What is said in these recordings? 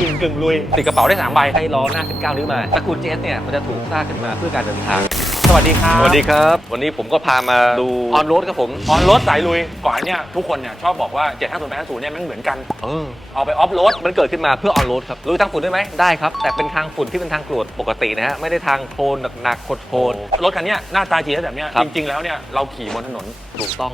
กึ่งกึ่งลุย ติดกระเป๋าได้3ใบให้ล้อหน้า 19 นิ้วมาตระกูล GS เนี่ยมันจะถูกสร้างขึ้นมาเพื่อการเดินทาง สวัสดีครับ สวัสดีครับ วันนี้ผมก็พามาดูออนโรดครับผม ออนรถสายลุย ก่อนเนี่ยทุกคนเนี่ยชอบบอกว่า 750 850เนี่ยมันเหมือนกัน เออ เอาไปออฟโรดมันเกิดขึ้นมาเพื่อออนโรดครับรู้ทางฝุ่นได้ไหมได้ครับ แต่เป็นทางฝุ่นที่เป็นทางกรวดปกตินะฮะ ไม่ได้ทางโคลนหนักๆโคลนรถคันเนี้ยหน้าตาจีแบบเนี้ยครับจริงๆแล้วเนี่ยเราขี่บนถนน ถูกต้อง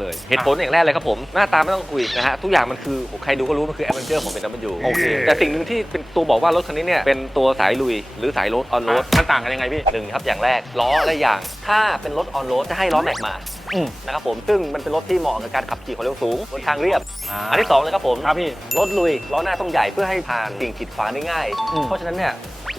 เลยเหตุผลอย่างแรกเลยครับผม หน้าตาไม่ต้องคุยนะฮะทุกอย่างมันคือโอ้ใครดูก็รู้มันคือแอดเวนเจอร์ของเป็นดับเบิลยูโอเค แต่สิ่งหนึ่งที่เป็นตัวบอกว่ารถคันนี้เนี่ยเป็นตัวสายลุยหรือสายรถออนโรดมันต่างกันยังไงพี่หนึ่งครับอย่างแรกล้อและยาง ถ้าเป็นรถออนโรดจะให้ล้อแม็กมาอืมนะครับผมซึ่งมันเป็นรถที่เหมาะกับการขับขี่ความเร็วสูงบนทางเรียบอ่าอันที่สองเลยครับผมครับพี่รถลุยล้อหน้าต้องใหญ่เพื่อให้ผ่านสิ่งกีดขวางได้ง่ายอืมเพราะฉะนั้นเนี่ย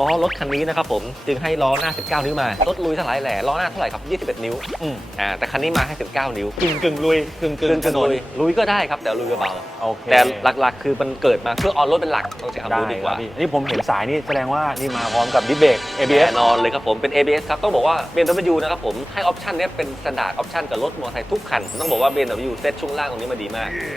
ล้อรถคันนี้นะครับผมจึงให้ล้อหน้า 19 นิ้วมารถลุยทั้งหลายแหล่ล้อหน้าเท่าไหร่ครับ21 นิ้วอืมอ่าแต่คันนี้มาให้ 19 นิ้วกึ่งกึ่งลุยกึ่งกึ่งถนนลุยลุยก็ได้ครับแต่ลุยเบาโอเคๆแต่หลักๆ คือมันเกิดมาเพื่อออนรถเป็นหลักต้องใช้คำได้พูดดีกครัว่าบพี่นี่ผมเห็นสายนี่แสดงว่านี่มาพร้อมกับดิสเบรก ABS แน่นอนเลยครับผมเป็น ABS ครับต้องบอกว่า BMW นะครับผมให้ออปชันเนี้ยเป็นสแตนดาร์ดออปชันกับรถมอเตอร์ไซค์ทุกคันต้องบอกว่า BMW เซตช่วงล่างตรงนี้มาดีมาก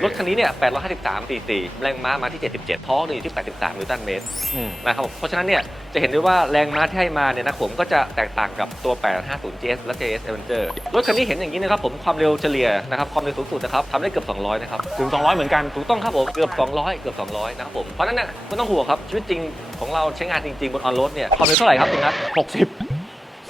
รถคันนี้เนี่ย853 cc แรงม้ามาที่ 77ทอร์กอยู่ที่ 83 นิวตันเมตร อืม นะครับผมเพราะฉะนั้นเนี่ยจะเห็นได้ว่าแรงม้าที่ให้มาเนี่ยนะผมก็จะแตกต่างกับตัว 850 GS และ JS Avenger รถคันนี้เห็นอย่างนี้นะครับผมความเร็วเฉลี่ยนะครับความเร็วสูงสุดนะครับทำได้เกือบ 200 นะครับ ถึง 200 เหมือนกัน ถูกต้องครับผมเกือบ 200 เกือบ 200 นะครับผม เพราะฉะนั้นเนี่ยไม่ต้องห่วงครับ ชีวิตจริงของเราใช้งานจริงๆบนออนโรดเนี่ยความเร็วเท่าไหร่ครับตรงนั้น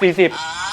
60 40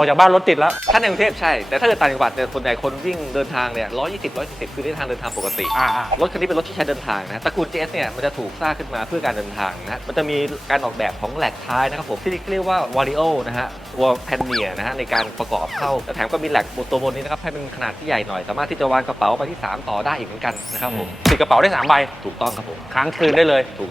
ออกจากบ้านรถติดแล้ว ถ้าในกรุงเทพใช่ แต่ถ้าเกิดต่างจังหวัดเนี่ยคนใหญ่คนวิ่งเดินทางเนี่ย120 140คือได้ทางเดินทางปกติอ่าอ่ารถคันนี้เป็นรถที่ใช้เดินทางนะตระกูล GS เนี่ยมันจะถูกสร้างขึ้นมาเพื่อการเดินทางนะมันจะมีการออกแบบของแหลกท้ายนะครับผมที่เรียกว่า Vario นะฮะตัวแพนเนียนะฮะในการประกอบเข้าแต่แถมก็มีแหลกบนตัวบนนี้นะครับให้เป็นขนาดที่ใหญ่หน่อย สามารถที่จะวางกระเป๋าไปที่ 3 ต่อได้อีกเหมือนกันนะครับผมติดกระเป๋าได้3ใบถูกต้องครับผมค้างคืนได้เลยถูก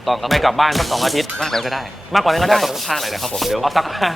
ต้องครับไม่กลับบ้านสักสองอาทิตย์มากแล้วก็ได้มากกว่านั้นก็ได้แต่ต้องผ้าหน่อยนะครับผมเดี๋ยวเอาซักผ้า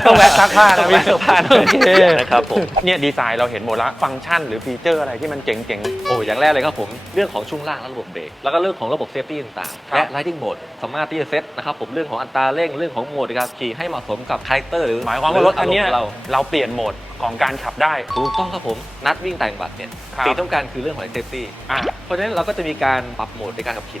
ต้องแวะซักผ้าต้องแวะซักผ้าหน่อยโอเคนะครับผมเนี่ยดีไซน์เราเห็นหมดละฟังก์ชันหรือฟีเจอร์อะไรที่มันเจ๋งโอ้อย่างแรกเลยครับผมเรื่องของช่วงล่างและระบบเบรกแล้วก็เรื่องของระบบเซฟตี้ต่างๆครับและ Riding Mode สามารถที่จะเซตนะครับผมเรื่องของอัตราเร่งเรื่องของโหมดการขี่ให้เหมาะสมกับคาแรคเตอร์หรือๆหมายความว่ารถคันเนี้ยหออารมณ์ของเราเราเปลี่ยนโหมดของการขับได้ถูกต้องครับผมนัดวิ่งต่างจังหวัดเนี่ยครับสิ่งต้องการคือเรื่องของเซฟตี้อะเพราะฉะนั้นเราก็จะมีการปรับโหมดในการขับขี่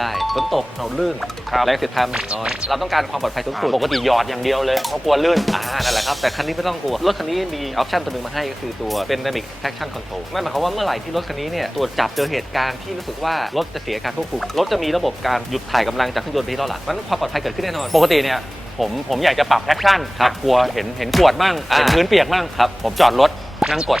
ได้ฝนตกถนนลื่นครับแรงเสียดทานมันน้อยเราต้องการความปลอดภัยสูงสุดปกติหยอดอย่างเดียวเลยเพราะกลัวลื่นอ่านั่นแหละครับแต่คันนี้ไม่ต้องกลัวรถคันนี้มีออปชันตัวหนึงมาให้ก็คือตัวเป็น Dynamic Traction Control นั่นหมายความว่าเมื่อไหร่ที่รถคันนี้เนี่ยตรวจจับเจอเหตุการณ์ที่รู้สึกว่ารถจะเสียการควบคุมรถจะมีระบบการหยุดถ่ายกำลังจากเครื่องยนต์ไปที่ล้อหลังมันความปลอดภัยเกิดขึ้นแน่นอน ปกติเนี่ยผมผมอยากจะปรับแท็กชั่นครับกลัวเห็นเห็นขวดมั่งอ่า เห็นพื้นเปียกมั่งครับผมจอดรถนั่งกด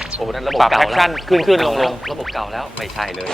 โอ้นั่นระบบปรับเก่าแอคชั่นแล้วขึ้นขึ้นลงลง ระบบเก่าแล้วไม่ใช่เลย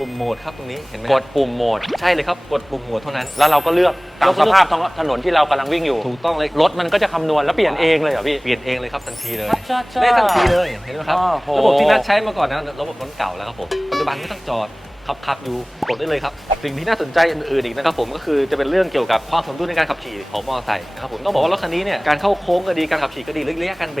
ปุ่มโหมดครับตรงนี้เห็นไหมกดปุ่มโหมด ใช่เลยครับกดปุ่มโหมดเท่านั้น แล้วเราก็เลือกตามเราก็สเลือกภาพท้องถนนที่เรากำลังวิ่งอยู่ ถูกต้องเลยรถมันก็จะคำนวณแล้วเปลี่ยนเองเลยเหรอพี่ เปลี่ยนเองเลยครับทันทีเลยจ้าจ้าได้ทันทีเลยเห็นไหมครับอ้าวโหระบบที่นัดใช้มาก่อนนะระบบรถเก่าแล้วครับผมปัจจุบันไม่ต้องจอด ขับขับอยู่กดได้เลยครับสิ่งที่น่าสนใจอื่นๆอีกนะครับผมก็คือจะเป็นเรื่องเกี่ยวกับความสมดุลในการขับขี่ของมอเตอร์ไซค์นะครับผมต้องบอกว่ารถคันนี้เนี่ยการเข้าโค้งก็ดีการขับขี่ก็ดีระยะการเบ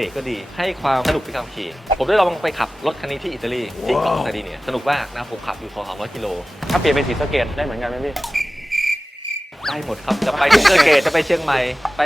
รกก็ดี ให้ความสนุกในการขับขี่ ผมได้ลองไปขับรถคันนี้ที่อิตาลีที่เกาะซาร์ดิเนียสนุกมากนะผมขับอยู่2 300กิโลถ้าเปลี่ยนเป็นสีสะเกตได้เหมือนกันไหมพี่ได้หมดครับ จะไปที่เกอร์เกตจะไปเชียงใหม่ ไป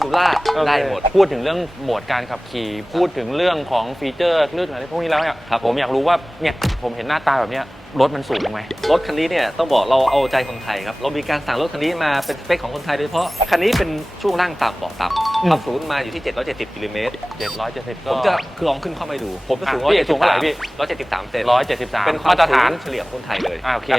สุราษฎร์ได้หมด พูดถึงเรื่องโหมดการขับขี่ พูดถึงเรื่องของฟีเจอร์เรื่องอะไรพวกนี้แล้วเนี่ยครับผมอยากรู้ว่าเนี่ยผมเห็นหน้าตาแบบเนี้ย รถมันสูงไหมรถคันนี้เนี่ยต้องบอกเราเอาใจคนไทยครับ เรามีการสั่งรถคันนี้มาเป็นสเปคของคนไทยโดยเฉพาะ คันนี้เป็นช่วงล่างต่ำเบาะต่อืมำขับศูนย์มาอยู่ที่ 770กิโลเมตร770ผมจะคือลองขึ้นเข้าไปดู ผมจะสูงอะพี่สูงเท่าไหร่พี่ 173เซน173เป็นความมาตรฐาน สูงเฉลี่ยของคนไทยเลยอ่าโอเค แต่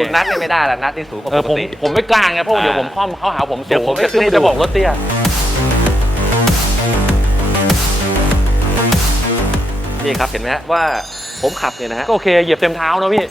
คุณนัทเนี่ยไม่ได้ละนัทนี่สูงกว่าเอปอกผมติ ผมไม่กล้าไงเพราะอ่าเดี๋ยวผมข้อมเขาหาผมเดี๋สูยวงผมไม่ขึ้นให้จะดูบอกรถเตี้ยนี่ครับเห็นไหมฮะว่าผมขับเนี่ยนะฮะก็โอเคเหยียบเต็มเท้าเนอะพี่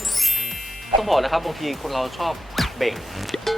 ต้องบอกนะครับบางทีคนเราชอบเบ่ง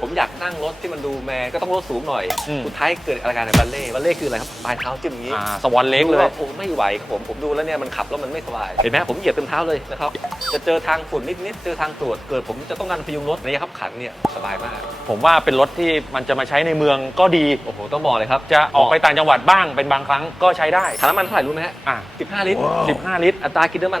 ผมอยากนั่งรถที่มันดูแมนก็ต้องรถสูงหน่อย อืม สุดท้ายเกิดอาการในบัลเล่บัลเล่คืออะไรครับปลายเท้าจิ้มอย่างนี้อ่าสวอนเล็กเลยดูว่าผมไม่ไหวครับผมผมดูแล้วเนี่ยมันขับแล้วมันไม่สบายเห็นไหมผมเหยียบเต็มเท้าเลยนะครับจะเจอทางฝุ่นนิดๆเจอทางตรวจเกิดผมจะต้องการพยุงรถเนี่ยครับขันเนี่ยสบายมากผมว่าเป็นรถที่มันจะมาใช้ในเมืองก็ดี โอ้โหต้องบอกเลยครับจะออกไปต่างจังหวัดบ้างเป็นบางครั้งก็ใช้ได้ถังน้ำมันเท่าไหร่รู้ไหมฮะอะ15 ลิตร 15 ลิตร อัตรากินน้ำมัน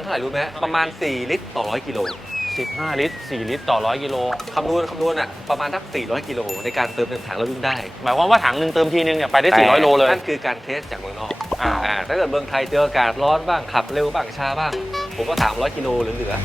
เท่าไหร่รู้ไหมฮะประมาณ 4 ลิตรต่อ 100 กิโล 15 ลิตร 4 ลิตรต่อ 100 กิโล คำนวณคำนวณอะประมาณสัก400 กิโลในการเติมเต็มถังแล้ววิ่งได้หมายความว่าถังหนึ่งเติมทีนึงเนี่ยไปได้ 400 โลเลย นั่นคือการเทสจากเมืองนอกอ่า อ่าถ้าเกิดเมืองไทยเจออากาศร้อนบ้างขับเร็วบ้างช้าบ้าง ผมก็300กิโลเหลือๆ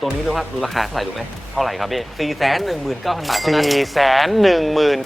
ตัวนี้รู้ว่าดูราคาเท่าไหร่รู้ไหมเท่าไหร่ครับพี่สี่แสนหนึ่งหมื่นเก้าพันบาทเท่านั้น 4 1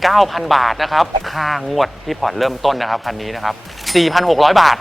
9 0 0 0 บาทนะครับ ค่างวดที่ผ่อนเริ่มต้นนะครับคันนี้นะครับ 4,600 บาท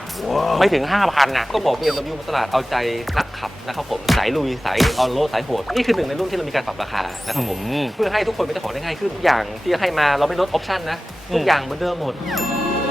ไม่ถึง 5,000นะก็บอก BMW มาตลาดเอาใจนักขับนะครับผมสายลุยสายออนโรดสายโหด นี่คือหนึ่งในรุ่นที่เรามีการปรับราคานะครับผมอืมเพื่อให้ทุกคนเป็นเจ้าของได้ง่ายขึ้นทุกอย่างที่ให้มาเราไม่ลดออปชั่นนะทุกอย่างเหมือนเดิมหมด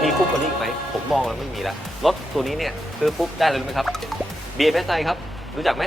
มีปุ๊บกว่านี้อีกไหมผมมองแล้วไม่มีแล้วรถตัวนี้เนี่ยซื้อปุ๊บได้เลยรู้ไหมครับ BMSI ครับรู้จักไหม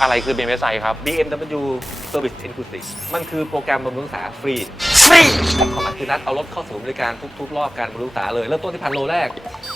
อะไรคือ BMSI ครับ BMW Service Inclusive มันคือโปรแกรมบำรุงรักษาฟรีฟรีความหมายคือนัดเอารถเข้าศูนย์บริการทุก ๆ รอบการบำรุงรักษาเลย เริ่มต้นที่พันโลแรก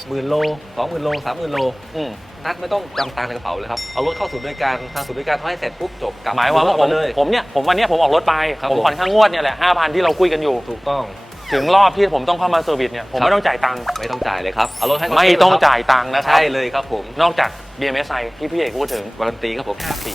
หมื่นโลสองหมื่นโลสามหมื่นโลอืมนัดไม่ต้องจำตังค์ในกระเป๋าเลยครับเอารถเข้าศูนย์บริการทางศูนย์บริการเขาให้เสร็จปุ๊บจบกลับหมายความว่าผมเลย ผมเนี่ยผมวันเนี้ยผมออกรถไป ครับผมผม ผ่อนค่างวดเนี่ยแหละ5,000ที่เราคุยกันอยู่ ถูกต้อง ถึงรอบที่ผมต้องเข้ามาเซอร์วิสเนี่ยผมครับ ไม่ต้องจ่ายตังค์ไม่ต้องจ่ายเลยครับเอารถให้เขาไม่เช็คต้องครับจ่ายตังค์นะครับใช่เลยครับผมนอกจาก BMSI ที่พี่เอกพูดถึงวารันตีครับผม5ปี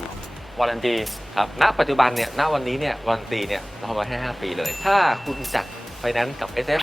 วารันตี ครับ ณ ปัจจุบันเนี่ย ณ วันนี้เนี่ยวารันตีเนี่ย เราทำมาให้5ปีเลย ถ้าคุณจัดไฟแนนซ์กับ SF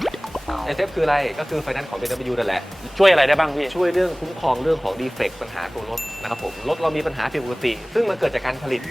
SF คืออะไรก็คือไฟแนนซ์ของ BMW นั่นแหละ ช่วยอะไรได้บ้างพี่ ช่วยเรื่องคุ้มครองเรื่องของดีเฟกต์ปัญหาตัวรถนะครับผมรถเรามีปัญหาผิดปกติ ซึ่งมันเกิดจากการผลิต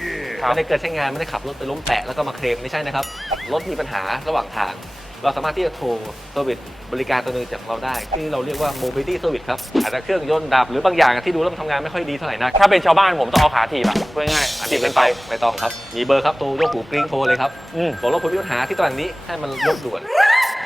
ครับไม่ได้เกิดใช้งานไม่ได้ขับรถไปล้มแปะแล้วก็มาเคลมไม่ใช่นะครับรถมีปัญหาระหว่างทาง เราสามารถที่จะโทรเซอร์วิสบริการตัวหนึงจากเราได้ ที่เราเรียกว่า mobility service ครับอาจจะเครื่องยนต์ดับหรือบางอย่างที่ดูแล้วมันทำงานไม่ค่อยดีเท่าไหร่นักถ้าเป็นชาวบ้านผมต้องเอาขาถีบอะเพื่อง่ายอันถีนี้บกัไม่นต้ไปองไม่ต้องครับมีเบอร์ครับโทรยกหูกริ้งโทรเลยครับอืม บอกรถคุณมีปัญหาที่ตำแหน่งนี้ให้มันยกด่วน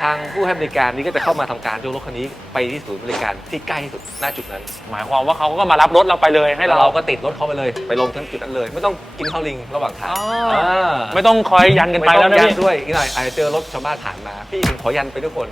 ทางผู้ให้บริการนี้ก็จะเข้ามาทำการยกรถคันนี้ไปที่ศูนย์บริการที่ใกล้ที่สุดณจุดนั้น หมายความว่าเขาก็มารับรถเราไปเลยให้แล้วเราเราก็ติดรถเขาไปเลย ไปลงทั้งจุดนั้นเลย ไม่ต้องกินข้าวลิงระหว่างทางอ๋ออ่าไม่ต้องคอยยันกันไปไม่แล้ต้วองนะยันพี่ด้วยอีกหน่อยอาจจะเจอรถชาวบ้านผ่านมา พี่ผมขอยันไปด้วยคน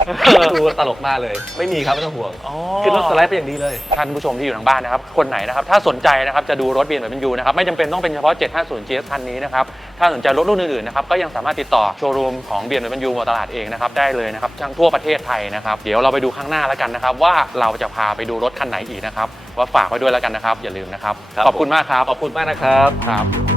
ดูตลกมากเลย ไม่มีครับไม่ต้องห่วงอ๋อ ขึ้นรถสไลด์ไปอย่างดีเลย ท่านผู้ชมที่อยู่ทางบ้านนะครับ คนไหนนะครับ ถ้าสนใจนะครับ จะดูรถ BMW นะครับ ไม่จำเป็นต้องเป็นเฉพาะ 750 GS คันนี้นะครับ ถ้าสนใจรถรุ่นอื่นๆนะครับ ก็ยังสามารถติดต่อโชว์รูมของ BMW มาตลาดเองนะครับ ได้เลยนะครับทั้งทั่วประเทศไทยนะครับ เดี๋ยวเราไปดูข้างหน้าแล้วกันนะครับ ว่าเราจะพาไปดูรถคันไหนอีกนะครับว่าฝากไว้ด้วยแล้วกันนะครับ อย่าลืมนะครับ ครับ ขอบคุณมากครับ ขอบคุณมากนะครับ ครับ